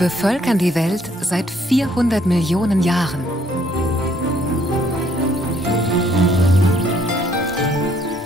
Bevölkern die Welt seit 400 Millionen Jahren.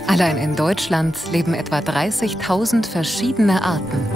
Allein in Deutschland leben etwa 30.000 verschiedene Arten.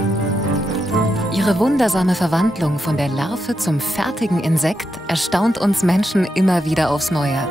Ihre wundersame Verwandlung von der Larve zum fertigen Insekt erstaunt uns Menschen immer wieder aufs Neue.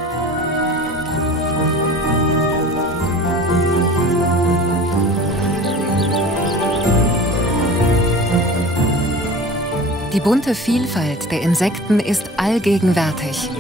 Die bunte Vielfalt der Insekten ist allgegenwärtig.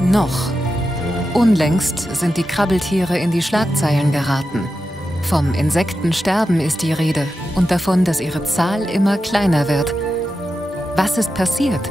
Noch. Unlängst sind die Krabbeltiere in die Schlagzeilen geraten. Vom Insektensterben ist die Rede und davon, dass ihre Zahl immer kleiner wird. Was ist passiert?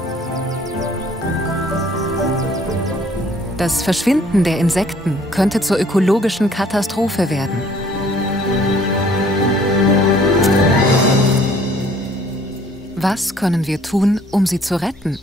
Das Verschwinden der Insekten könnte zur ökologischen Katastrophe werden. Was können wir tun, um sie zu retten?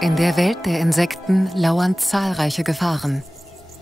In der Welt der Insekten lauern zahlreiche Gefahren.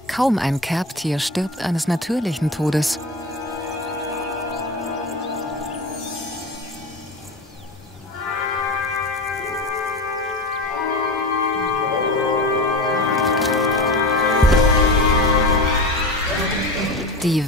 Kaum ein Kerbtier stirbt eines natürlichen Todes.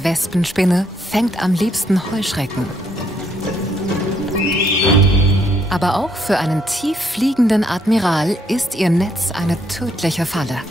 Wespenspinne fängt am liebsten Heuschrecken. Aber auch für einen tief fliegenden Admiral ist ihr Netz eine tödliche Falle.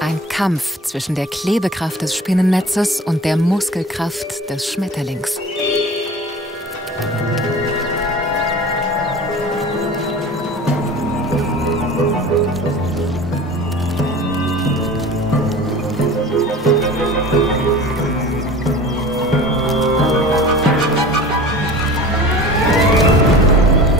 Ein Kampf zwischen der Klebekraft des Spinnennetzes und der Muskelkraft des Schmetterlings.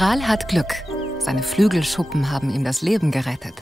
Admiral hat Glück. Seine Flügelschuppen haben ihm das Leben gerettet.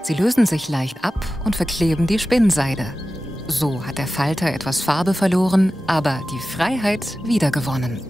Sie lösen sich leicht ab und verkleben die Spinnseide. So hat der Falter etwas Farbe verloren, aber die Freiheit wiedergewonnen.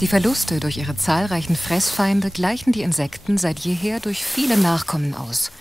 Die Verluste durch ihre zahlreichen Fressfeinde gleichen die Insekten seit jeher durch viele Nachkommen aus.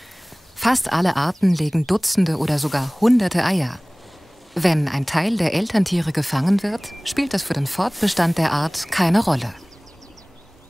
Fast alle Arten legen Dutzende oder sogar hunderte Eier. Wenn ein Teil der Elterntiere gefangen wird, spielt das für den Fortbestand der Art keine Rolle.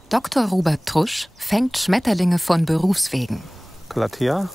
Dr. Robert Trusch fängt Schmetterlinge von Berufswegen. Galatea.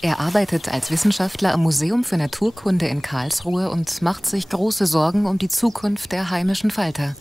Er arbeitet als Wissenschaftler am Museum für Naturkunde in Karlsruhe und macht sich große Sorgen um die Zukunft der heimischen Falter.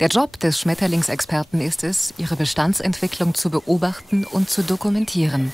Der Job des Schmetterlingsexperten ist es, ihre Bestandsentwicklung zu beobachten und zu dokumentieren.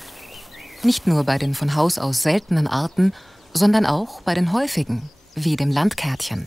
Nicht nur bei den von Haus aus seltenen Arten, sondern auch bei den häufigen, wie dem Landkärtchen.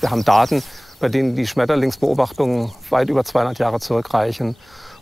Wir haben Daten, bei denen die Schmetterlingsbeobachtungen weit über 200 Jahre zurückreichen.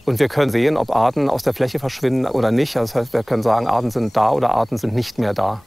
Und wir können sehen, ob Arten aus der Fläche verschwinden oder nicht. Das heißt, wir können sagen, Arten sind da oder Arten sind nicht mehr da.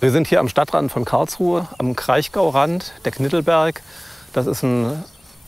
Wir sind hier am Stadtrand von Karlsruhe, am Kraichgaurand, der Knittelberg. Das ist ein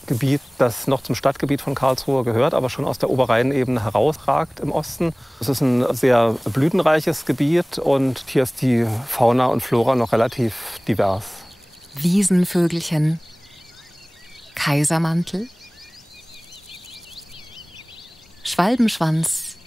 Gebiet, das noch zum Stadtgebiet von Karlsruhe gehört, aber schon aus der Oberrheinebene herausragt im Osten. Es ist ein sehr blütenreiches Gebiet und hier ist die Fauna und Flora noch relativ divers. Wiesenvögelchen, Kaisermantel, Schwalbenschwanz,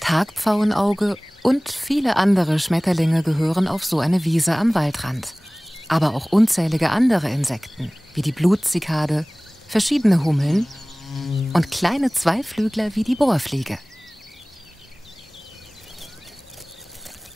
Tagpfauenauge und viele andere Schmetterlinge gehören auf so eine Wiese am Waldrand aber auch unzählige andere Insekten, wie die Blutzikade, verschiedene Hummeln und kleine Zweiflügler wie die Bohrfliege.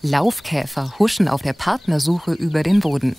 Laufkäfer huschen auf der Partnersuche über den Boden.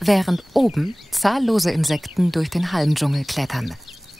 Während oben zahllose Insekten durch den Halmdschungel klettern.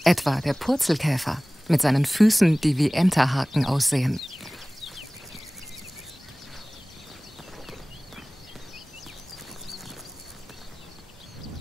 Etwa der Purzelkäfer mit seinen Füßen, die wie Enterhaken aussehen.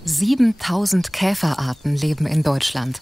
7000 Käferarten leben in Deutschland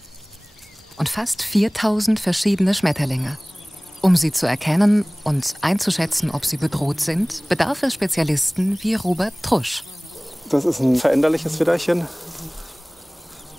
und fast 4000 verschiedene Schmetterlinge. Um sie zu erkennen und einzuschätzen, ob sie bedroht sind, bedarf es Spezialisten wie Robert Trusch. Das ist ein veränderliches Widderchen.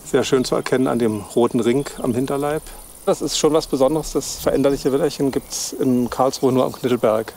Sehr schön zu erkennen an dem roten Ring am Hinterleib. Das ist schon was Besonderes. Das veränderliche Widderchen gibt es in Karlsruhe nur am Knittelberg.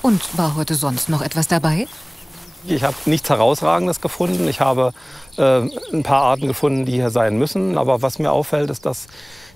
Und war heute sonst noch etwas dabei? Ich habe nichts Herausragendes gefunden. Ich habe äh, ein paar Arten gefunden, die hier sein müssen. Aber was mir auffällt, ist, dass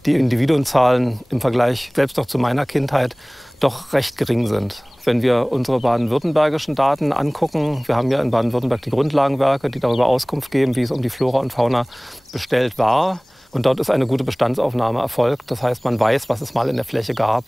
die Individuenzahlen im Vergleich selbst auch zu meiner Kindheit doch recht gering sind. Wenn wir unsere baden-württembergischen Daten angucken, wir haben ja in Baden-Württemberg die Grundlagenwerke, die darüber Auskunft geben, wie es um die Flora und Fauna bestellt war. Und dort ist eine gute Bestandsaufnahme erfolgt. Das heißt, man weiß, was es mal in der Fläche gab.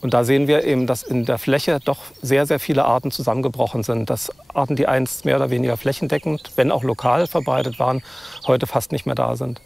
Und da sehen wir eben, dass in der Fläche doch sehr, sehr viele Arten zusammengebrochen sind. Dass Arten, die einst mehr oder weniger flächendeckend, wenn auch lokal verbreitet waren, heute fast nicht mehr da sind.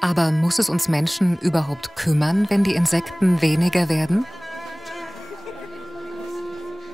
Aber muss es uns Menschen überhaupt kümmern, wenn die Insekten weniger werden?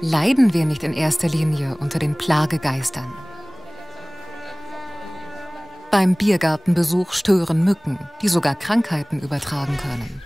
Leiden wir nicht in erster Linie unter den Plagegeistern? Beim Biergartenbesuch stören Mücken, die sogar Krankheiten übertragen können.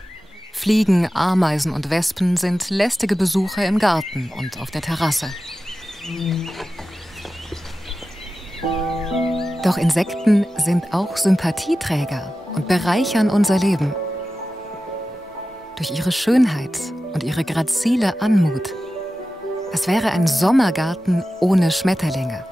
Fliegen, Ameisen und Wespen sind lästige Besucher im Garten und auf der Terrasse. Doch Insekten sind auch Sympathieträger und bereichern unser Leben. Durch ihre Schönheit und ihre grazile Anmut. Es wäre ein Sommergarten ohne Schmetterlinge.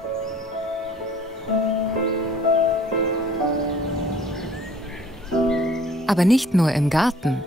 Aber nicht nur im Garten.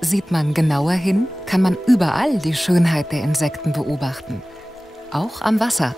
Sieht man genauer hin, kann man überall die Schönheit der Insekten beobachten. Auch am Wasser.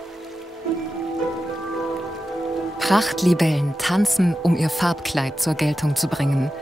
Prachtlibellen tanzen, um ihr Farbkleid zur Geltung zu bringen.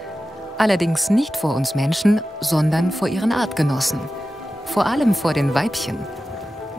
Allerdings nicht vor uns Menschen, sondern vor ihren Artgenossen. Vor allem vor den Weibchen.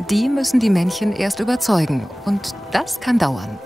Die müssen die Männchen erst überzeugen und das kann dauern.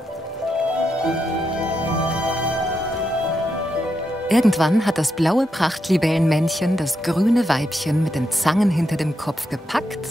Irgendwann hat das blaue Prachtlibellenmännchen das grüne Weibchen mit den Zangen hinter dem Kopf gepackt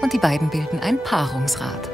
und die beiden bilden ein Paarungsrad.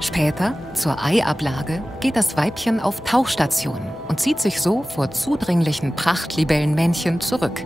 Später, zur Eiablage, geht das Weibchen auf Tauchstation und zieht sich so vor zudringlichen Prachtlibellenmännchen zurück.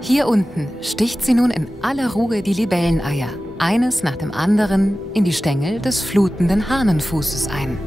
Hier unten sticht sie nun in aller Ruhe die Libelleneier eines nach dem anderen in die Stängel des flutenden Hahnenfußes ein.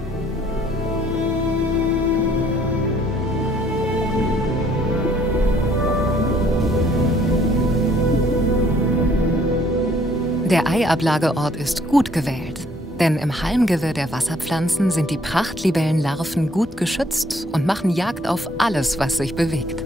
Der Eiablageort ist gut gewählt, denn im Halmgewirr der Wasserpflanzen sind die Prachtlibellenlarven gut geschützt und machen Jagd auf alles, was sich bewegt.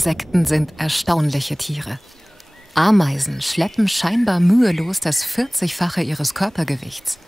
Insekten sind erstaunliche Tiere. Ameisen schleppen scheinbar mühelos das 40-fache ihres Körpergewichts.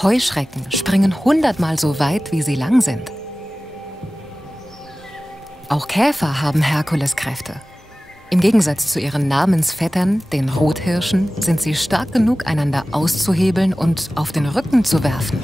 Heuschrecken springen hundertmal so weit, wie sie lang sind. Auch Käfer haben Herkuleskräfte. Im Gegensatz zu ihren Namensvettern, den Rothirschen, sind sie stark genug, einander auszuhebeln und auf den Rücken zu werfen.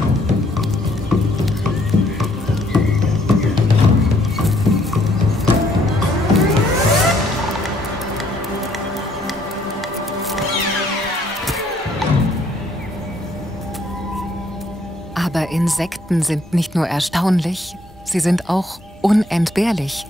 Insekten sind nicht nur erstaunlich, sie sind auch unentbehrlich.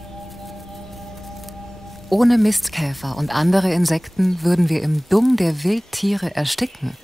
Ohne Mistkäfer und andere Insekten würden wir im Dumm der Wildtiere ersticken.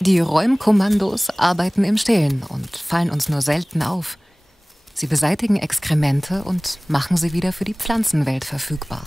Die Räumkommandos arbeiten im Stillen und fallen uns nur selten auf. Sie beseitigen Exkremente und machen sie wieder für die Pflanzenwelt verfügbar.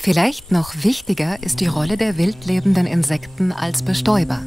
Vielleicht noch wichtiger ist die Rolle der wildlebenden Insekten als Bestäuber.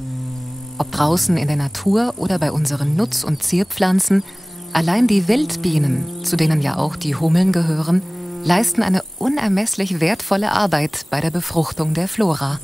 Ob draußen in der Natur oder bei unseren Nutz- und Zierpflanzen, allein die Wildbienen, zu denen ja auch die Hummeln gehören, leisten eine unermesslich wertvolle Arbeit bei der Befruchtung der Flora.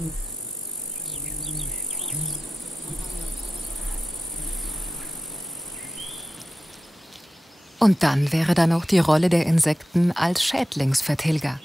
Und dann wäre da noch die Rolle der Insekten als Schädlingsvertilger.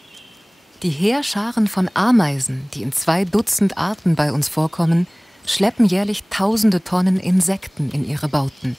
Die Heerscharen von Ameisen, die in zwei Dutzend Arten bei uns vorkommen, schleppen jährlich tausende Tonnen Insekten in ihre Bauten.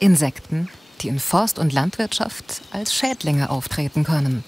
Insekten, die in Forst- und Landwirtschaft als Schädlinge auftreten können.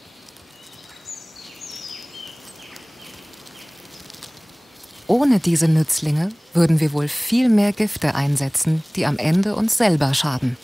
ohne diese Nützlinge würden wir wohl viel mehr Gifte einsetzen, die am Ende uns selber schaden.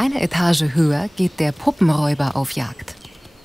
Eine Etage höher geht der Puppenräuber auf Jagd.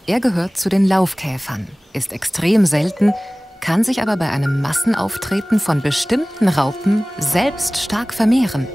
Er gehört zu den Laufkäfern, ist extrem selten, kann sich aber bei einem Massenauftreten von bestimmten Raupen selbst stark vermehren.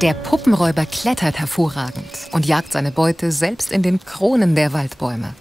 Der Puppenräuber klettert hervorragend und jagt seine Beute selbst in den Kronen der Waldbäume.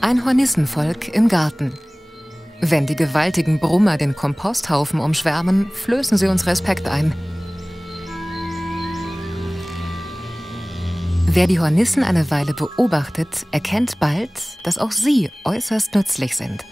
Ein Hornissenvolk im Garten. Wenn die gewaltigen Brummer den Komposthaufen umschwärmen, flößen sie uns Respekt ein. Wer die Hornissen eine Weile beobachtet, erkennt bald, dass auch sie äußerst nützlich sind.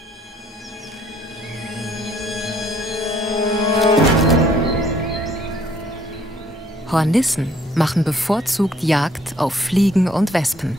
Hornissen machen bevorzugt Jagd auf Fliegen und Wespen.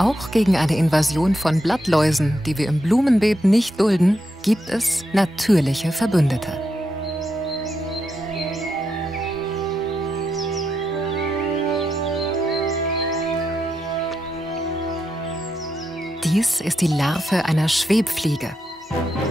Auch gegen eine Invasion von Blattläusen, die wir im Blumenbeet nicht dulden, gibt es natürliche Verbündete. Dies ist die Larve einer Schwebfliege,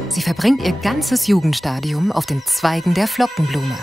Sie verbringt ihr ganzes Jugendstadium auf den Zweigen der Flockenblume.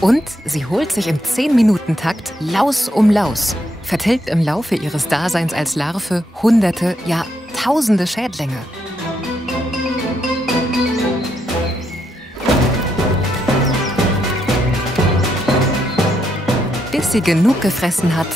Und sie holt sich im 10-Minuten-Takt Laus um Laus, vertilgt im Laufe ihres Daseins als Larve Hunderte, ja Tausende Schädlinge. bis sie genug gefressen hat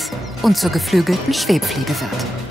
und zur geflügelten Schwebfliege wird.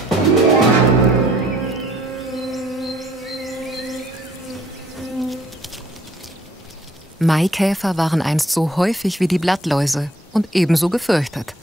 Maikäfer waren einst so häufig wie die Blattläuse und ebenso gefürchtet.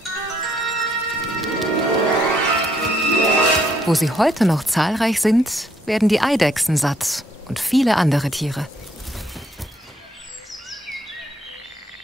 Wo sie heute noch zahlreich sind, werden die Eidechsen satt und viele andere Tiere.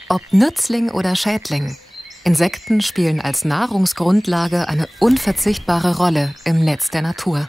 Ob Nützling oder Schädling, Insekten spielen als Nahrungsgrundlage eine unverzichtbare Rolle im Netz der Natur.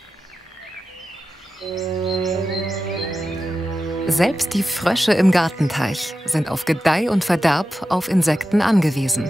Selbst die Frösche im Gartenteich sind auf Gedeih und Verderb auf Insekten angewiesen.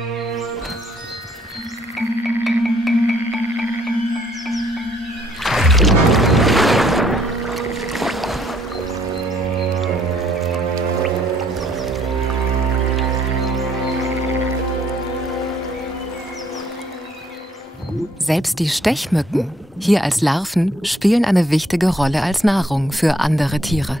Selbst die Stechmücken, hier als Larven, spielen eine wichtige Rolle als Nahrung für andere Tiere.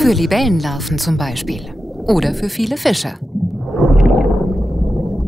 Für Libellenlarven zum Beispiel. Oder für viele Fische.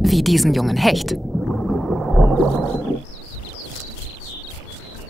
Wie diesen jungen Hecht.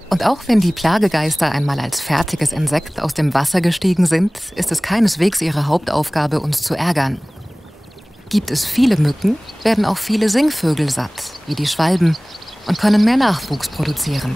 Und auch wenn die Plagegeister einmal als fertiges Insekt aus dem Wasser gestiegen sind, ist es keineswegs ihre Hauptaufgabe, uns zu ärgern. Gibt es viele Mücken, werden auch viele Singvögel satt, wie die Schwalben, und können mehr Nachwuchs produzieren.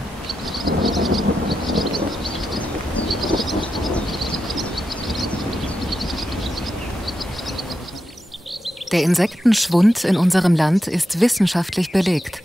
Der Insektenschwund in unserem Land ist wissenschaftlich belegt.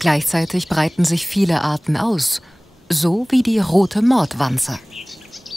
Gleichzeitig breiten sich viele Arten aus, so wie die rote Mordwanze.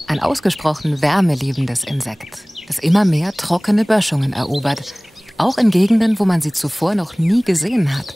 Ein ausgesprochen wärmeliebendes Insekt, das immer mehr trockene Böschungen erobert auch in Gegenden, wo man sie zuvor noch nie gesehen hat.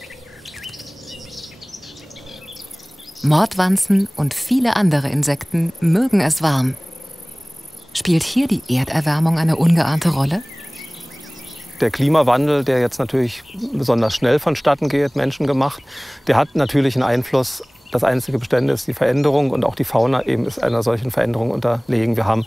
Mordwanzen und viele andere Insekten mögen es warm. Spielt hier die Erderwärmung eine ungeahnte Rolle? Der Klimawandel, der jetzt natürlich besonders schnell vonstatten geht, menschengemacht, der hat natürlich einen Einfluss. Das einzige Bestände ist die Veränderung und auch die Fauna eben ist einer solchen Veränderung unterlegen. Wir haben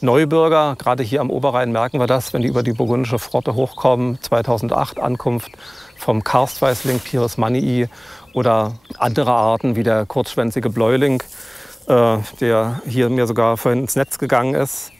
Neubürger, gerade hier am Oberrhein merken wir das, wenn die über die burgundische Frotte hochkommen, 2008 Ankunft vom Karstweißling Pires mannii oder andere Arten wie der kurzschwänzige Bläuling, äh, der hier mir sogar vorhin ins Netz gegangen ist.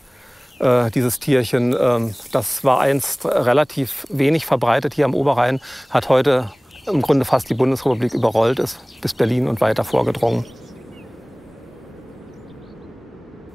Äh, dieses Tierchen, äh, das war einst relativ wenig verbreitet hier am Oberrhein, hat heute im Grunde fast die Bundesrepublik überrollt, ist bis Berlin und weiter vorgedrungen.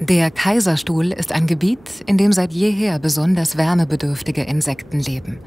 Der Kaiserstuhl ist ein Gebiet, in dem seit jeher besonders wärmebedürftige Insekten leben.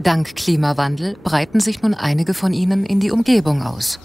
Dank Klimawandel breiten sich nun einige von ihnen in die Umgebung aus.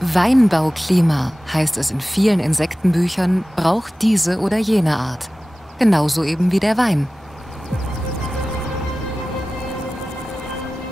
Weinbauklima heißt es in vielen Insektenbüchern, braucht diese oder jene Art. Genauso eben wie der Wein.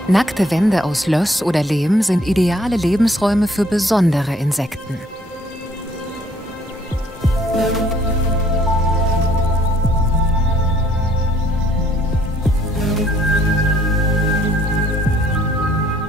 Nackte Wände aus Löss oder Lehm sind ideale Lebensräume für besondere Insekten.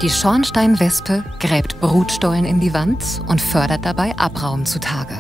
Die Schornsteinwespe gräbt Brutstollen in die Wand und fördert dabei Abraum zutage.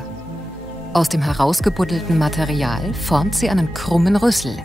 Aus dem herausgebuddelten Material formt sie einen krummen Rüssel,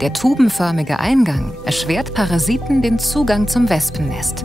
der tubenförmige Eingang erschwert Parasiten den Zugang zum Wespennest.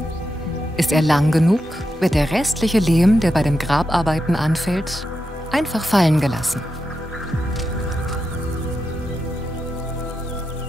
Ist er lang genug, wird der restliche Lehm, der bei den Grabarbeiten anfällt, einfach fallen gelassen.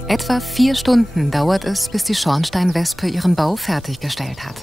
Etwa vier Stunden dauert es, bis die Schornsteinwespe ihren Bau fertiggestellt hat.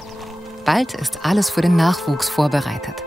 Bald ist alles für den Nachwuchs vorbereitet.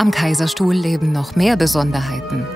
Am Kaiserstuhl leben noch mehr Besonderheiten.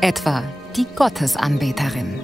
Etwa die Gottesanbeterin,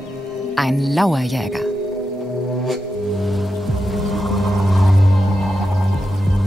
ein Lauerjäger.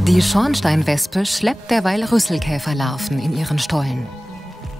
Die Schornsteinwespe schleppt derweil Rüsselkäferlarven in ihren Stollen.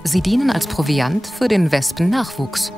Sie dienen als Proviant für den Wespennachwuchs.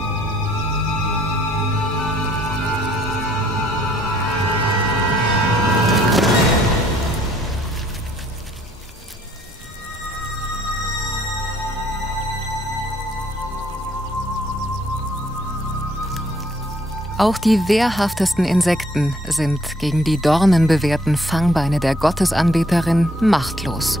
Auch die wehrhaftesten Insekten sind gegen die dornenbewehrten Fangbeine der Gottesanbeterin machtlos.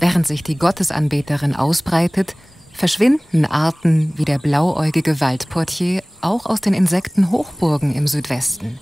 Während sich die Gottesanbeterin ausbreitet, verschwinden Arten wie der blauäugige Waldportier auch aus den Insektenhochburgen im Südwesten.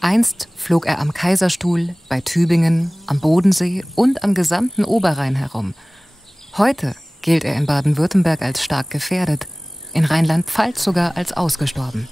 Einst flog er am Kaiserstuhl, bei Tübingen, am Bodensee und am gesamten Oberrhein herum. Heute gilt er in Baden-Württemberg als stark gefährdet, in Rheinland-Pfalz sogar als ausgestorben.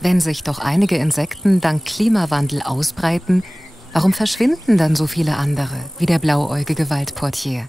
Wenn sich doch einige Insekten dank Klimawandel ausbreiten, warum verschwinden dann so viele andere, wie der blauäugige Waldportier?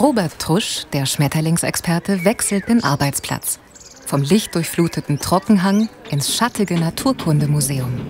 Robert Trusch, der Schmetterlingsexperte, wechselt den Arbeitsplatz. Vom lichtdurchfluteten Trockenhang ins schattige Naturkundemuseum.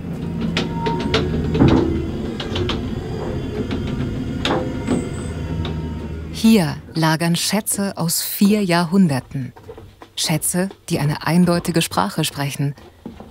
Hier lagern Schätze aus vier Jahrhunderten. Schätze, die eine eindeutige Sprache sprechen.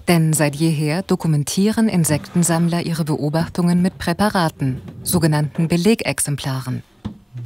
Denn seit jeher dokumentieren Insektensammler ihre Beobachtungen mit Präparaten, sogenannten Belegexemplaren.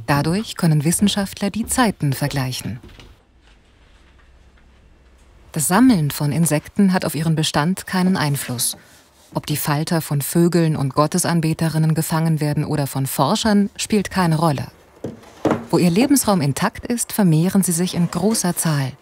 Dadurch können Wissenschaftler die Zeiten vergleichen. Das Sammeln von Insekten hat auf ihren Bestand keinen Einfluss. Ob die Falter von Vögeln und Gottesanbeterinnen gefangen werden oder von Forschern, spielt keine Rolle. Wo ihr Lebensraum intakt ist, vermehren sie sich in großer Zahl.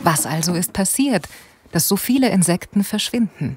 Was also ist passiert, dass so viele Insekten verschwinden?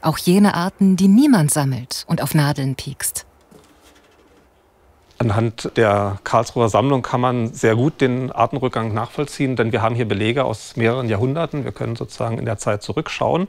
Auch jene Arten, die niemand sammelt und auf Nadeln piekst. Anhand der Karlsruher Sammlung kann man sehr gut den Artenrückgang nachvollziehen, denn wir haben hier Belege aus mehreren Jahrhunderten. Wir können sozusagen in der Zeit zurückschauen.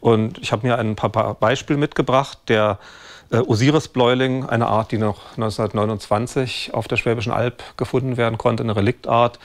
Und ich habe mir ein paar Beispiele mitgebracht. Der äh, Osirisbläuling, eine Art, die noch 1929 auf der Schwäbischen Alb gefunden werden konnte, eine Reliktart.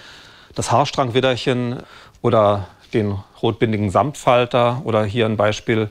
Das Haarstrangwidderchen oder den rotbindigen Samtfalter oder hier ein Beispiel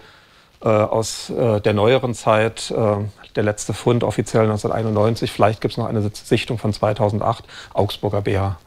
äh, aus äh, der neueren Zeit, der letzte Fund offiziell 1991. Vielleicht gibt es noch eine Sichtung von 2008, Augsburger Bär.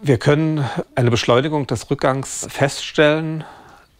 Wir können eine Beschleunigung des Rückgangs feststellen.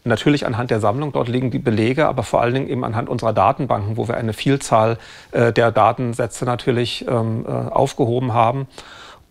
Natürlich anhand der Sammlung, dort liegen die Belege, aber vor allen Dingen eben anhand unserer Datenbanken, wo wir eine Vielzahl äh, der Datensätze natürlich ähm, äh, aufgehoben haben.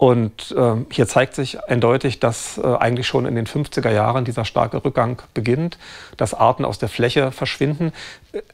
Und äh, hier zeigt sich eindeutig, dass äh, eigentlich schon in den 50er Jahren dieser starke Rückgang beginnt, dass Arten aus der Fläche verschwinden.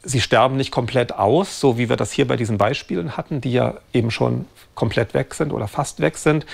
Sie sterben nicht komplett aus, so wie wir das hier bei diesen Beispielen hatten, die ja eben schon komplett weg sind oder fast weg sind.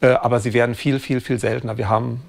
Äh, aber sie werden viel, viel, viel seltener. Wir haben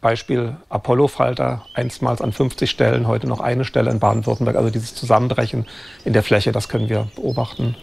Beispiel Apollo-Falter, einstmals an 50 Stellen, heute noch eine Stelle in Baden-Württemberg. Also dieses Zusammenbrechen in der Fläche, das können wir beobachten.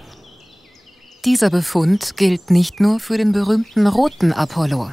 Dieser Befund gilt nicht nur für den berühmten roten Apollo.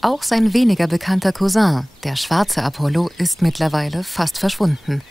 Auch sein weniger bekannter Cousin, der schwarze Apollo, ist mittlerweile fast verschwunden.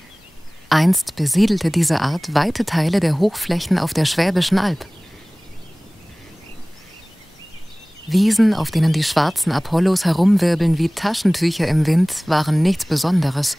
Einst besiedelte diese Art weite Teile der Hochflächen auf der Schwäbischen Alb. Wiesen, auf denen die schwarzen Apollos herumwirbeln wie Taschentücher im Wind, waren nichts Besonderes.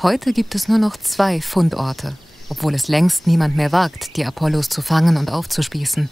Heute gibt es nur noch zwei Fundorte, obwohl es längst niemand mehr wagt, die Apollos zu fangen und aufzuspießen.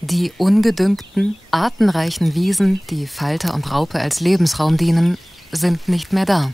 Die ungedüngten, artenreichen Wiesen, die Falter und Raupe als Lebensraum dienen, sind nicht mehr da.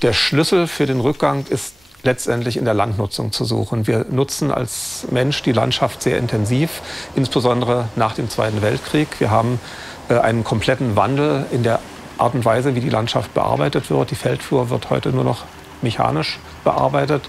Der Schlüssel für den Rückgang ist letztendlich in der Landnutzung zu suchen. Wir nutzen als Mensch die Landschaft sehr intensiv, insbesondere nach dem Zweiten Weltkrieg. Wir haben einen kompletten Wandel in der Art und Weise, wie die Landschaft bearbeitet wird. Die Feldflur wird heute nur noch mechanisch bearbeitet.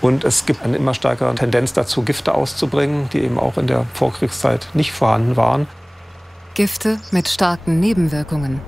Und es gibt eine immer stärkere Tendenz dazu, Gifte auszubringen, die eben auch in der Vorkriegszeit nicht vorhanden waren. Gifte mit starken Nebenwirkungen.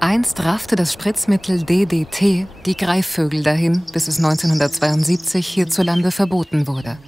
Einst raffte das Spritzmittel DDT die Greifvögel dahin, bis es 1972 hierzulande verboten wurde.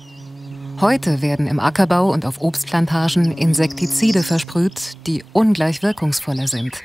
Heute werden im Ackerbau und auf Obstplantagen Insektizide versprüht, die ungleich wirkungsvoller sind.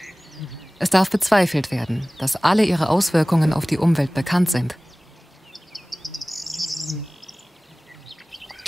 Es darf bezweifelt werden, dass alle ihre Auswirkungen auf die Umwelt bekannt sind.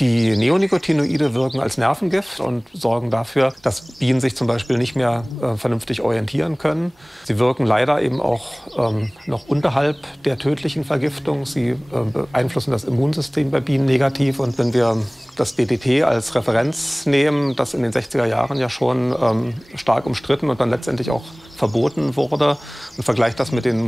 Die Neonicotinoide wirken als Nervengift und sorgen dafür, dass Bienen sich zum Beispiel nicht mehr äh, vernünftig orientieren können. Sie wirken leider eben auch ähm, noch unterhalb der tödlichen Vergiftung. Sie äh, beeinflussen das Immunsystem bei Bienen negativ. Und wenn wir das DDT als Referenz nehmen, das in den 60er Jahren ja schon ähm, stark umstritten und dann letztendlich auch verboten wurde und vergleicht das mit den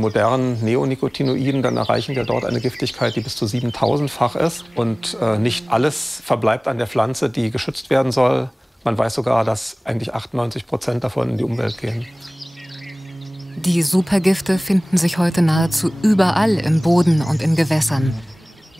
modernen Neonicotinoiden, dann erreichen wir dort eine Giftigkeit, die bis zu 7000-fach ist. Und äh, nicht alles verbleibt an der Pflanze, die geschützt werden soll. Man weiß sogar, dass eigentlich 98 Prozent davon in die Umwelt gehen. Die Supergifte finden sich heute nahezu überall im Boden und in Gewässern.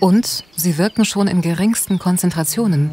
Und sie wirken schon in geringsten Konzentrationen.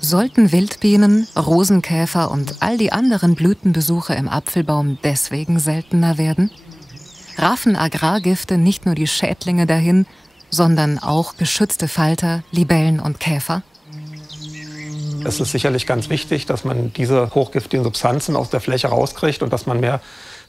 Sollten Wildbienen, Rosenkäfer und all die anderen Blütenbesucher im Apfelbaum deswegen seltener werden? Raffen Agrargifte nicht nur die Schädlinge dahin, sondern auch geschützte Falter, Libellen und Käfer? Es ist sicherlich ganz wichtig, dass man diese hochgiftigen Substanzen aus der Fläche rauskriegt und dass man mehr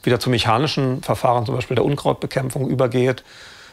wieder zu mechanischen Verfahren, zum Beispiel der Unkrautbekämpfung, übergeht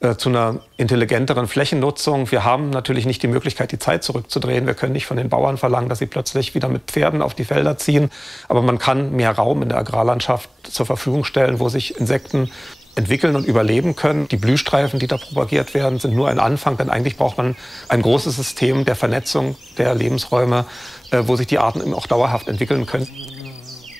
äh, zu einer intelligenteren Flächennutzung. Wir haben natürlich nicht die Möglichkeit, die Zeit zurückzudrehen. Wir können nicht von den Bauern verlangen, dass sie plötzlich wieder mit Pferden auf die Felder ziehen. Aber man kann mehr Raum in der Agrarlandschaft zur Verfügung stellen, wo sich Insekten entwickeln und überleben können. Die Blühstreifen, die da propagiert werden, sind nur ein Anfang, denn eigentlich braucht man ein großes System der Vernetzung der Lebensräume, äh, wo sich die Arten auch dauerhaft entwickeln können.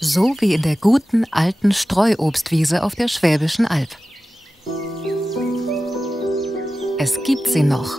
So wie in der guten alten Streuobstwiese auf der Schwäbischen Alb. Es gibt sie noch.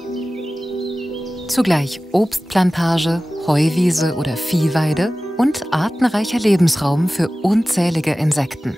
Zugleich Obstplantage, Heuwiese oder Viehweide und artenreicher Lebensraum für unzählige Insekten.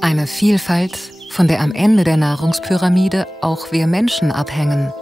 Eine Vielfalt, von der am Ende der Nahrungspyramide auch wir Menschen abhängen.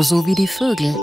Genauso wie die Vögel.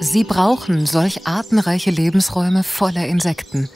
Sie brauchen solch artenreiche Lebensräume voller Insekten.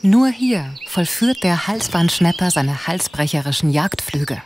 Nur hier vollführt der Halsbandschnepper seine halsbrecherischen Jagdflüge.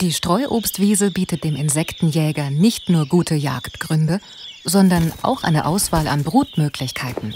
Die Streuobstwiese bietet dem Insektenjäger nicht nur gute Jagdgründe, sondern auch eine Auswahl an Brutmöglichkeiten.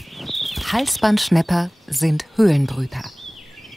Halsbandschnepper sind Höhlenbrüter.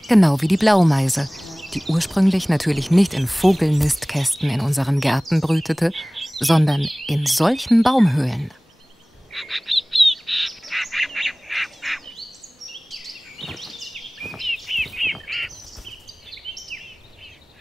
Genau wie die Blaumeise, die ursprünglich natürlich nicht in Vogelnistkästen in unseren Gärten brütete, sondern in solchen Baumhöhlen.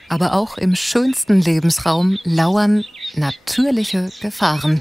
Aber auch im schönsten Lebensraum lauern natürliche Gefahren.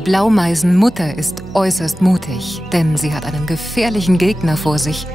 Die Blaumeisenmutter ist äußerst mutig, denn sie hat einen gefährlichen Gegner vor sich.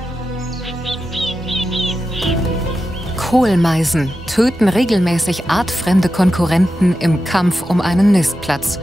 Kohlmeisen töten regelmäßig artfremde Konkurrenten im Kampf um einen Nistplatz.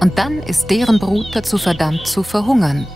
Und dann ist deren Brut dazu verdammt zu verhungern.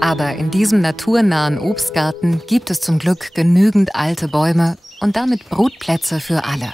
Aber in diesem naturnahen Obstgarten gibt es zum Glück genügend alte Bäume und damit Brutplätze für alle.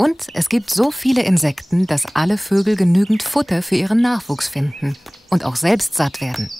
Und es gibt so viele Insekten, dass alle Vögel genügend Futter für ihren Nachwuchs finden und auch selbst satt werden.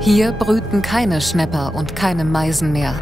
Hier brüten keine Schnepper und keine Meisen mehr.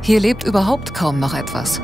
Hier lebt überhaupt kaum noch etwas.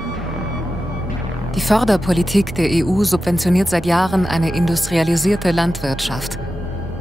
Die Förderpolitik der EU subventioniert seit Jahren eine industrialisierte Landwirtschaft.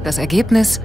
Das Ergebnis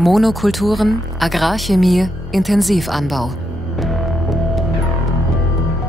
Monokulturen, Agrarchemie, Intensivanbau.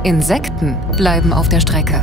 Insekten bleiben auf der Strecke.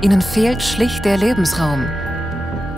Ihnen fehlt schlicht der Lebensraum.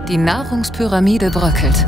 Die Nahrungspyramide bröckelt.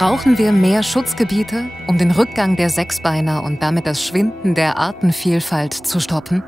Brauchen wir mehr Schutzgebiete, um den Rückgang der Sechsbeiner und damit das Schwinden der Artenvielfalt zu stoppen?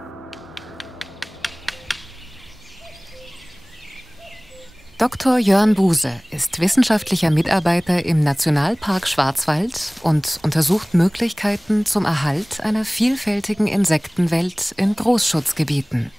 Dr. Jörn Buse ist wissenschaftlicher Mitarbeiter im Nationalpark Schwarzwald und untersucht Möglichkeiten zum Erhalt einer vielfältigen Insektenwelt in Großschutzgebieten.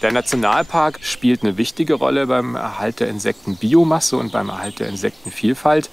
Der Nationalpark spielt eine wichtige Rolle beim Erhalt der Insektenbiomasse und beim Erhalt der Insektenvielfalt,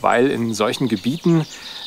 weil in solchen Gebieten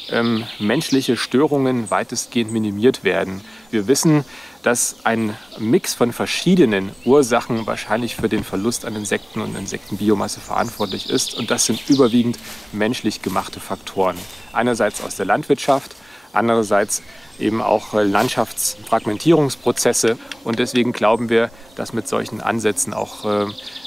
ähm, menschliche Störungen weitestgehend minimiert werden. Wir wissen, dass ein Mix von verschiedenen Ursachen wahrscheinlich für den Verlust an Insekten und Insektenbiomasse verantwortlich ist. Und das sind überwiegend menschlich gemachte Faktoren. Einerseits aus der Landwirtschaft, andererseits eben auch äh, Landschaftsfragmentierungsprozesse. Und deswegen glauben wir, dass mit solchen Ansätzen auch äh,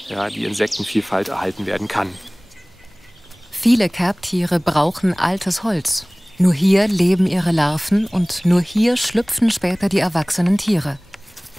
ja, die Insektenvielfalt erhalten werden kann. Viele Kerbtiere brauchen altes Holz. Nur hier leben ihre Larven und nur hier schlüpfen später die erwachsenen Tiere.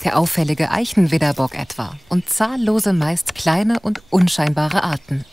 Der auffällige Eichenwidderbock etwa und zahllose meist kleine und unscheinbare Arten.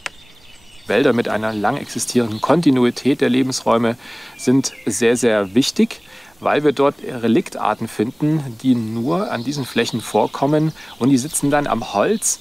Wälder mit einer lang existierenden Kontinuität der Lebensräume sind sehr, sehr wichtig weil wir dort Reliktarten finden, die nur an diesen Flächen vorkommen und die sitzen dann am Holz,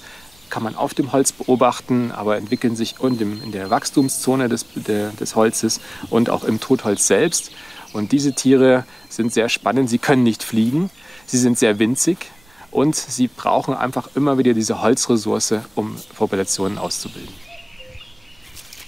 kann man auf dem Holz beobachten, aber entwickeln sich in der Wachstumszone des, des Holzes und auch im Totholz selbst. Und diese Tiere sind sehr spannend. Sie können nicht fliegen, sie sind sehr winzig und sie brauchen einfach immer wieder diese Holzressource, um Populationen auszubilden.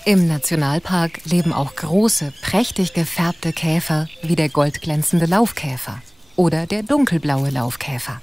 Im Nationalpark leben auch große, prächtig gefärbte Käfer wie der goldglänzende Laufkäfer oder der dunkelblaue Laufkäfer.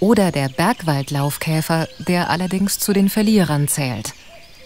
Oder der Bergwaldlaufkäfer, der allerdings zu den Verlierern zählt.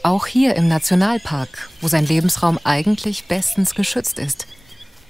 Auch hier im Nationalpark, wo sein Lebensraum eigentlich bestens geschützt ist.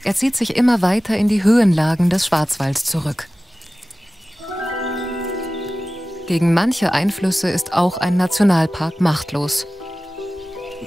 Er zieht sich immer weiter in die Höhenlagen des Schwarzwalds zurück. Gegen manche Einflüsse ist auch ein Nationalpark machtlos.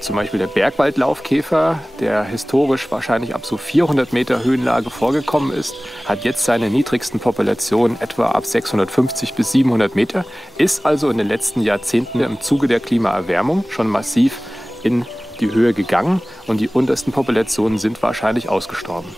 Zum Beispiel der Bergwaldlaufkäfer, der historisch wahrscheinlich ab so 400 Meter Höhenlage vorgekommen ist, hat jetzt seine niedrigsten Populationen etwa ab 650 bis 700 Meter, ist also in den letzten Jahrzehnten im Zuge der Klimaerwärmung schon massiv in die Höhe gegangen und die untersten Populationen sind wahrscheinlich ausgestorben.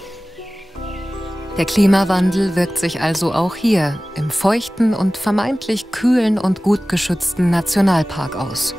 Der Klimawandel wirkt sich also auch hier im feuchten und vermeintlich kühlen und gut geschützten Nationalpark aus.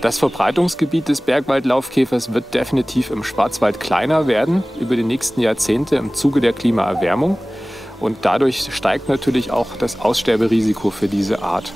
Das Verbreitungsgebiet des Bergwaldlaufkäfers wird definitiv im Schwarzwald kleiner werden über die nächsten Jahrzehnte im Zuge der Klimaerwärmung. Und dadurch steigt natürlich auch das Aussterberisiko für diese Art.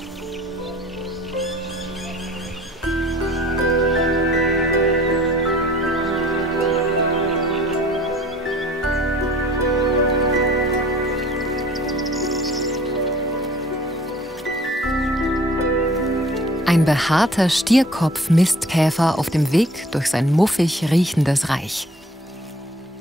Ein behaarter Stierkopf-Mistkäfer auf dem Weg durch sein muffig riechendes Reich.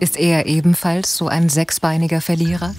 Ist er ebenfalls so ein sechsbeiniger Verlierer?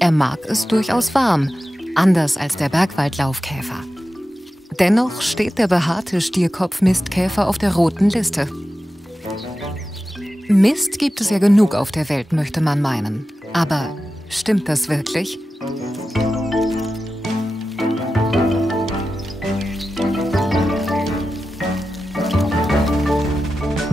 Er mag es durchaus warm, anders als der Bergwaldlaufkäfer. Dennoch steht der behaarte Stierkopf-Mistkäfer auf der roten Liste. Mist gibt es ja genug auf der Welt, möchte man meinen. Aber stimmt das wirklich?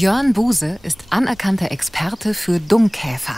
Jörn Buse ist anerkannter Experte für Dungkäfer.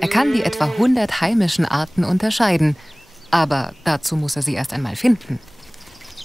Er kann die etwa 100 heimischen Arten unterscheiden, aber dazu muss er sie erst einmal finden.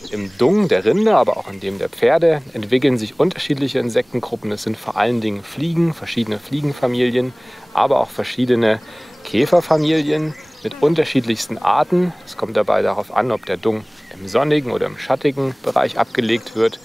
Im Dung der Rinde, aber auch in dem der Pferde, entwickeln sich unterschiedliche Insektengruppen. Es sind vor allen Dingen Fliegen, verschiedene Fliegenfamilien, aber auch verschiedene Käferfamilien mit unterschiedlichsten Arten. Es kommt dabei darauf an, ob der Dung im sonnigen oder im schattigen Bereich abgelegt wird.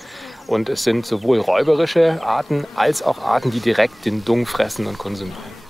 Und es sind sowohl räuberische Arten als auch Arten, die direkt den Dung fressen und konsumieren.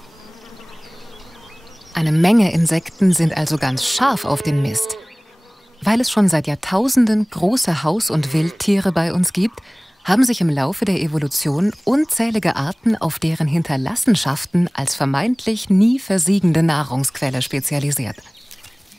Eine Menge Insekten sind also ganz scharf auf den Mist. Weil es schon seit Jahrtausenden große Haus- und Wildtiere bei uns gibt, haben sich im Laufe der Evolution unzählige Arten auf deren Hinterlassenschaften als vermeintlich nie versiegende Nahrungsquelle spezialisiert.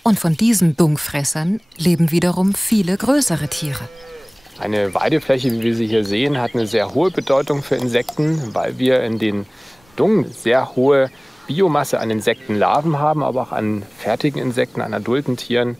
Und von diesen Dungfressern leben wiederum viele größere Tiere. Eine Weidefläche, wie wir sie hier sehen, hat eine sehr hohe Bedeutung für Insekten, weil wir in den Dung sehr hohe Biomasse an Insektenlarven haben, aber auch an fertigen Insekten, an adulten Tieren.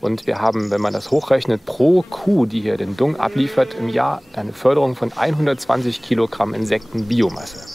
Und wir haben, wenn man das hochrechnet, pro Kuh, die hier den Dung abliefert, im Jahr eine Förderung von 120 Kilogramm Insektenbiomasse.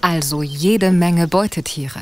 Also jede Menge Beutetiere.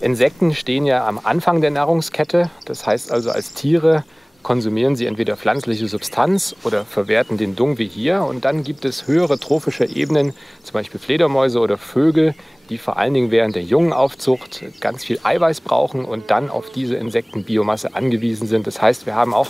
Insekten stehen ja am Anfang der Nahrungskette. Das heißt also, als Tiere konsumieren sie entweder pflanzliche Substanz oder verwerten den Dung wie hier. Und dann gibt es höhere trophische Ebenen, zum Beispiel Fledermäuse oder Vögel, die vor allen Dingen während der jungen Aufzucht ganz viel Eiweiß brauchen und dann auf diese Insektenbiomasse angewiesen sind. Das heißt, wir haben auch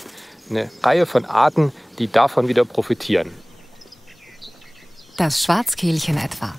eine Reihe von Arten, die davon wieder profitieren. Das Schwarzkehlchen etwa.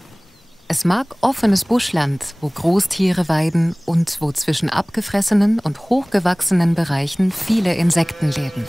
Es mag offenes Buschland, wo Großtiere weiden und wo zwischen abgefressenen und hochgewachsenen Bereichen viele Insekten leben.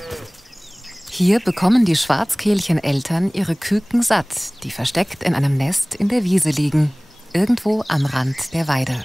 Hier bekommen die Schwarzkehlchen-Eltern ihre Küken satt, die versteckt in einem Nest in der Wiese liegen, irgendwo am Rand der Weide.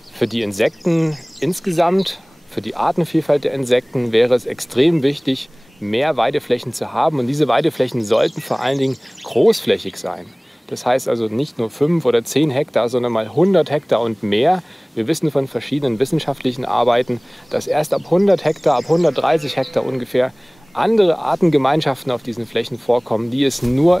Für die Insekten insgesamt für die Artenvielfalt der Insekten wäre es extrem wichtig, mehr Weideflächen zu haben. Und diese Weideflächen sollten vor allen Dingen großflächig sein. Das heißt also nicht nur fünf oder zehn Hektar, sondern mal 100 Hektar und mehr. Wir wissen von verschiedenen wissenschaftlichen Arbeiten, dass erst ab 100 Hektar, ab 130 Hektar ungefähr andere Artengemeinschaften auf diesen Flächen vorkommen, die es nur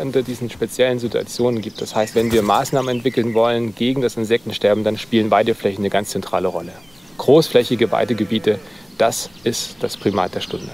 unter diesen speziellen Situationen gibt. Das heißt, wenn wir Maßnahmen entwickeln wollen gegen das Insektensterben, dann spielen Weideflächen eine ganz zentrale Rolle großflächige Weidegebiete, das ist das Primat der Stunde.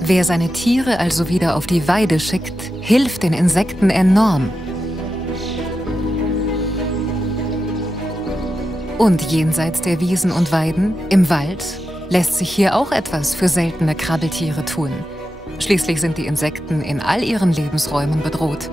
Wer seine Tiere also wieder auf die Weide schickt, hilft den Insekten enorm. Und jenseits der Wiesen und Weiden, im Wald, lässt sich hier auch etwas für seltene Krabbeltiere tun. Schließlich sind die Insekten in all ihren Lebensräumen bedroht.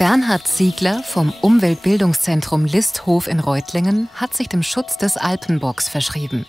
Bernhard Ziegler vom Umweltbildungszentrum Listhof in Reutlingen hat sich dem Schutz des Alpenbocks verschrieben.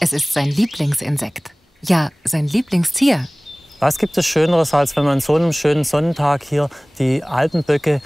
Es ist sein Lieblingsinsekt. Ja, sein Lieblingstier. Was gibt es Schöneres, als wenn man so einem schönen Sonnentag hier die Alpenböcke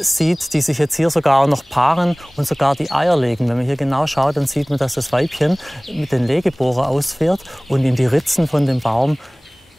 sieht, die sich jetzt hier sogar auch noch paaren und sogar die Eier legen. Wenn man hier genau schaut, dann sieht man, dass das Weibchen mit den Legebohrer ausfährt und in die Ritzen von dem Baum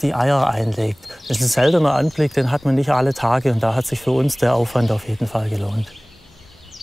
die Eier einlegt. Das ist ein seltener Anblick, den hat man nicht alle Tage und da hat sich für uns der Aufwand auf jeden Fall gelohnt.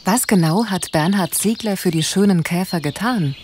Was genau hat Bernhard Ziegler für die schönen Käfer getan?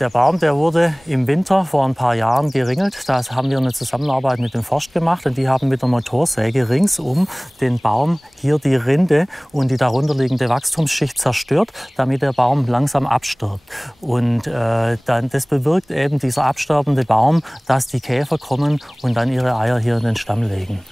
Der Baum, der wurde im Winter vor ein paar Jahren geringelt. Da haben wir eine Zusammenarbeit mit dem Forst gemacht und die haben mit der Motorsäge ringsum den Baum hier die Rinde und die darunterliegende Wachstumsschicht zerstört, damit der Baum langsam abstirbt. Und äh, dann, das bewirkt eben dieser absterbende Baum, dass die Käfer kommen und dann ihre Eier hier in den Stamm legen.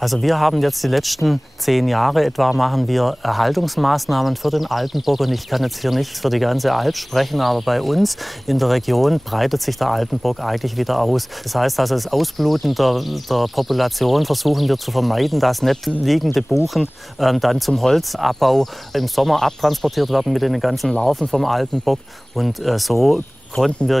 Also wir haben jetzt die letzten zehn Jahre etwa machen wir Erhaltungsmaßnahmen für den Alpenbock und ich kann jetzt hier nicht für die ganze Alp sprechen, aber bei uns in der Region breitet sich der Alpenbock eigentlich wieder aus. Das heißt also das Ausbluten der, der Population versuchen wir zu vermeiden, dass nicht liegende Buchen äh, dann zum Holzabbau im Sommer abtransportiert werden mit den ganzen Larven vom Alpenbock und äh, so konnten wir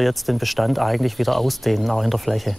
jetzt den Bestand eigentlich wieder ausdehnen, auch in der Fläche.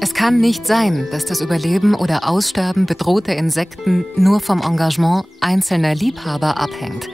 Es kann nicht sein, dass das Überleben oder Aussterben bedrohter Insekten nur vom Engagement einzelner Liebhaber abhängt.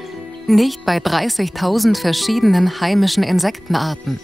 Nicht bei 30.000 verschiedenen heimischen Insektenarten.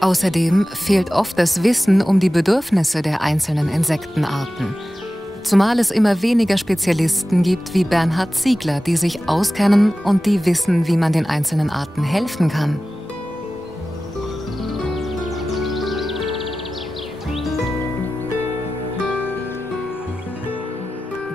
Außerdem fehlt oft das Wissen um die Bedürfnisse der einzelnen Insektenarten. Zumal es immer weniger Spezialisten gibt wie Bernhard Ziegler, die sich auskennen und die wissen, wie man den einzelnen Arten helfen kann.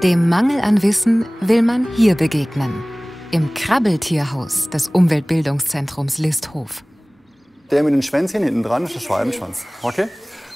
Dem Mangel an Wissen will man hier begegnen. Im Krabbeltierhaus des Umweltbildungszentrums Listhof. Der mit den Schwänzchen hinten dran ist der Schwalbenschwanz. Okay?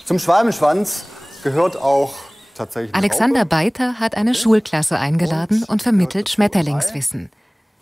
Zum Schwalbenschwanz gehört auch tatsächlich. Alexander Beiter hat eine Schulklasse eingeladen und vermittelt Schmetterlingswissen.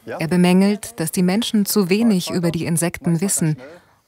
Er bemängelt, dass die Menschen zu wenig über die Insekten wissen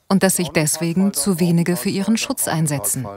und dass sich deswegen zu wenige für ihren Schutz einsetzen.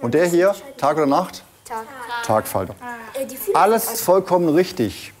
Und der hier, Tag oder Nacht? Tag. Tagfalter. Alles vollkommen richtig.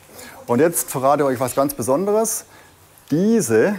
Und jetzt verrate ich euch was ganz Besonderes. Diese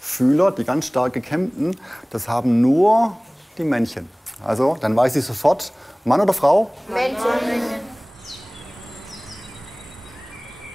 Fühler, die ganz stark gekämmten, das haben nur die Männchen. Also dann weiß ich sofort, Mann oder Frau? Männchen.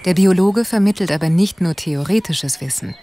Der Biologe vermittelt aber nicht nur theoretisches Wissen.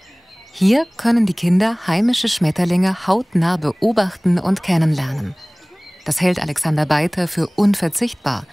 Hier können die Kinder heimische Schmetterlinge hautnah beobachten und kennenlernen. Das hält Alexander Beiter für unverzichtbar.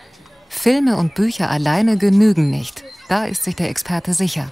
Filme und Bücher alleine genügen nicht. Da ist sich der Experte sicher.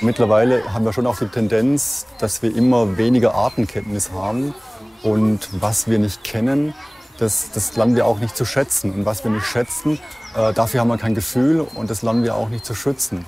Mittlerweile haben wir schon auch die Tendenz, dass wir immer weniger Artenkenntnis haben. Und was wir nicht kennen, das, das lernen wir auch nicht zu schätzen. Und was wir nicht schätzen, äh, dafür haben wir kein Gefühl und das lernen wir auch nicht zu schützen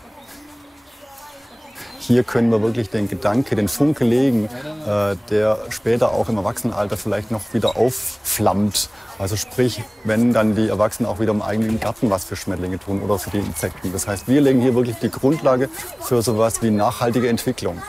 hier können wir wirklich den Gedanke, den Funke legen, äh, der später auch im Erwachsenenalter vielleicht noch wieder aufflammt. Also sprich, wenn dann die Erwachsenen auch wieder im eigenen Garten was für Schmetterlinge tun oder für die Insekten. Das heißt, wir legen hier wirklich die Grundlage für sowas wie nachhaltige Entwicklung.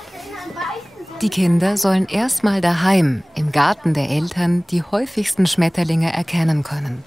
Die Kinder sollen erstmal daheim im Garten der Eltern die häufigsten Schmetterlinge erkennen können.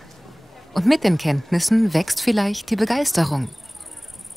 Und mit den Kenntnissen wächst vielleicht die Begeisterung.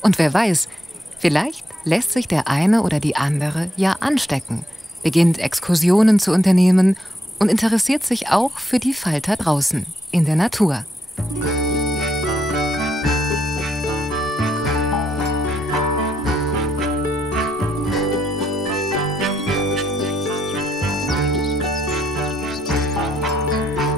Und wer weiß, Vielleicht lässt sich der eine oder die andere ja anstecken, beginnt Exkursionen zu unternehmen und interessiert sich auch für die Falter draußen in der Natur.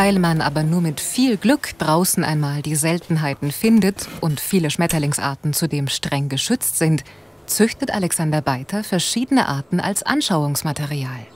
Weil man aber nur mit viel Glück draußen einmal die Seltenheiten findet und viele Schmetterlingsarten zudem streng geschützt sind, züchtet Alexander Beiter verschiedene Arten als Anschauungsmaterial.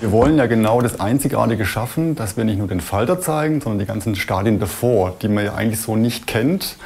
Wir wollen ja genau das Einzigartige schaffen, dass wir nicht nur den Falter zeigen, sondern die ganzen Stadien davor, die man ja eigentlich so nicht kennt.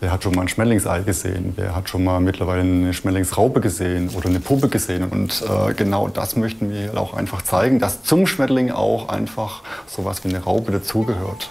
Wer hat schon mal ein Schmetterlingsei gesehen? Wer hat schon mal mittlerweile eine Schmetterlingsraupe gesehen oder eine Puppe gesehen? Und äh, genau das möchten wir auch einfach zeigen, dass zum Schmetterling auch einfach sowas wie eine Raupe dazugehört.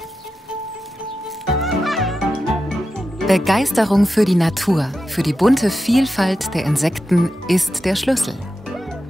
Begeisterung für die Natur, für die bunte Vielfalt der Insekten ist der Schlüssel.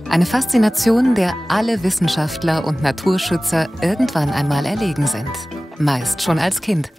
Eine Faszination, der alle Wissenschaftler und Naturschützer irgendwann einmal erlegen sind. Meist schon als Kind.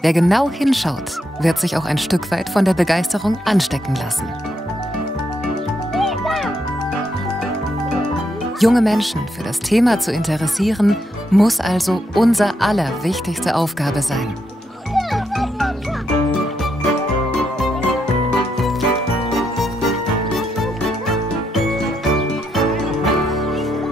Wer genau hinschaut, wird sich auch ein Stück weit von der Begeisterung anstecken lassen. Junge Menschen für das Thema zu interessieren, muss also unser aller wichtigste Aufgabe sein.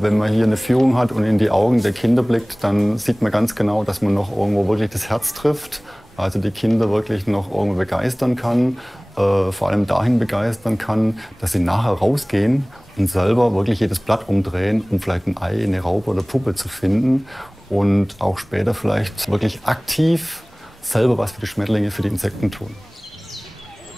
Wenn man hier eine Führung hat und in die Augen der Kinder blickt, dann sieht man ganz genau, dass man noch irgendwo wirklich das Herz trifft. Also die Kinder wirklich noch irgendwo begeistern kann, äh, vor allem dahin begeistern kann, dass sie nachher rausgehen und selber wirklich jedes Blatt umdrehen, um vielleicht ein Ei, eine Raupe oder Puppe zu finden und auch später vielleicht wirklich aktiv selber was für die Schmetterlinge, für die Insekten tun.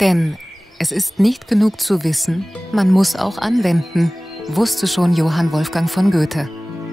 Denn es ist nicht genug zu wissen, man muss auch anwenden wusste schon Johann Wolfgang von Goethe.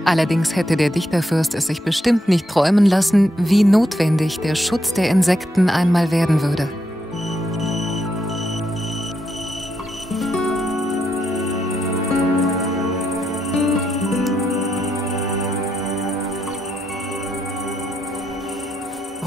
Allerdings hätte der Dichterfürst es sich bestimmt nicht träumen lassen, wie notwendig der Schutz der Insekten einmal werden würde.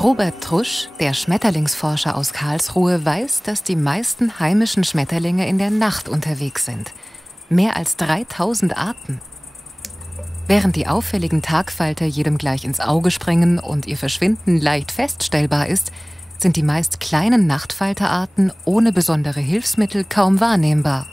Robert Trusch, der Schmetterlingsforscher aus Karlsruhe, weiß, dass die meisten heimischen Schmetterlinge in der Nacht unterwegs sind – Mehr als 3000 Arten. Während die auffälligen Tagfalter jedem gleich ins Auge springen und ihr Verschwinden leicht feststellbar ist, sind die meist kleinen Nachtfalterarten ohne besondere Hilfsmittel kaum wahrnehmbar.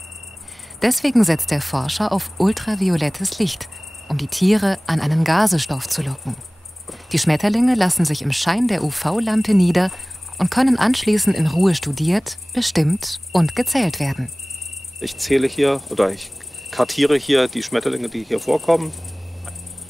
Deswegen setzt der Forscher auf ultraviolettes Licht, um die Tiere an einen Gasestoff zu locken. Die Schmetterlinge lassen sich im Schein der UV-Lampe nieder und können anschließend in Ruhe studiert, bestimmt und gezählt werden. Ich zähle hier oder ich kartiere hier die Schmetterlinge, die hier vorkommen.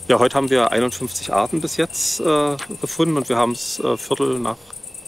Ja, heute haben wir 51 Arten bis jetzt äh, gefunden und wir haben es äh, Viertel nach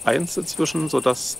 eins inzwischen, sodass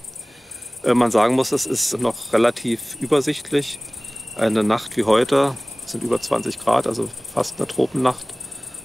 äh, man sagen muss, es ist noch relativ übersichtlich. Eine Nacht wie heute sind über 20 Grad, also fast eine Tropennacht.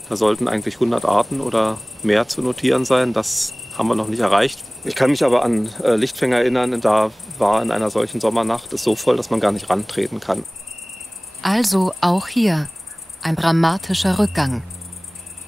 Da sollten eigentlich 100 Arten oder mehr zu notieren sein. Das haben wir noch nicht erreicht. Ich kann mich aber an äh, Lichtfänger erinnern, da war in einer solchen Sommernacht es so voll, dass man gar nicht rantreten kann. Also auch hier ein dramatischer Rückgang.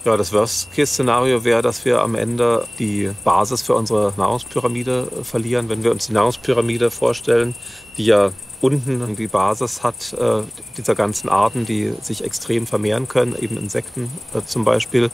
Ja, das Worst-Case-Szenario wäre, dass wir am Ende die Basis für unsere Nahrungspyramide äh, verlieren. Wenn wir uns die Nahrungspyramide vorstellen, die ja unten die Basis hat äh, dieser ganzen Arten, die sich extrem vermehren können, eben Insekten äh, zum Beispiel.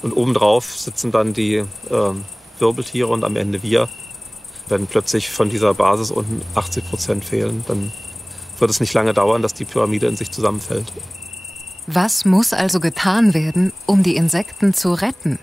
Und obendrauf sitzen dann die äh, Wirbeltiere und am Ende wir. Wenn plötzlich von dieser Basis unten 80 Prozent fehlen, dann wird es nicht lange dauern, dass die Pyramide in sich zusammenfällt. Was muss also getan werden, um die Insekten zu retten?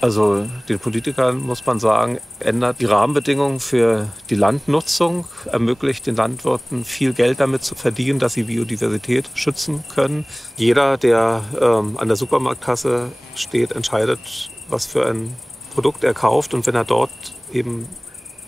Also den Politikern muss man sagen, ändert die Rahmenbedingungen für die Landnutzung, ermöglicht den Landwirten viel Geld damit zu verdienen, dass sie Biodiversität schützen können. Jeder, der ähm, an der Supermarktkasse steht, entscheidet, was für ein Produkt er kauft. Und wenn er dort eben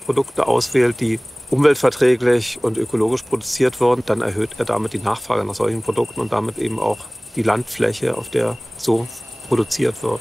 Produkte auswählt, die umweltverträglich und ökologisch produziert wurden, dann erhöht er damit die Nachfrage nach solchen Produkten und damit eben auch die Landfläche, auf der so produziert wird.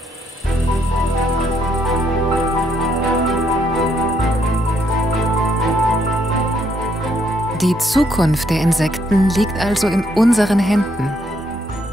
Die Zukunft der Insekten liegt also in unseren Händen.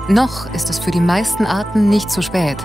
Noch ist es für die meisten Arten nicht zu spät.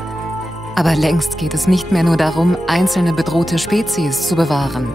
Aber längst geht es nicht mehr nur darum, einzelne bedrohte Spezies zu bewahren.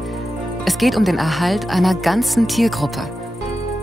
Es geht um den Erhalt einer ganzen Tiergruppe.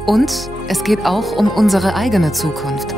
Und es geht auch um unsere eigene Zukunft.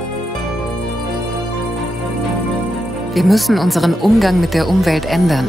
Wir müssen unseren Umgang mit der Umwelt ändern.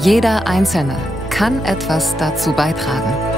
Jeder Einzelne kann etwas dazu beitragen.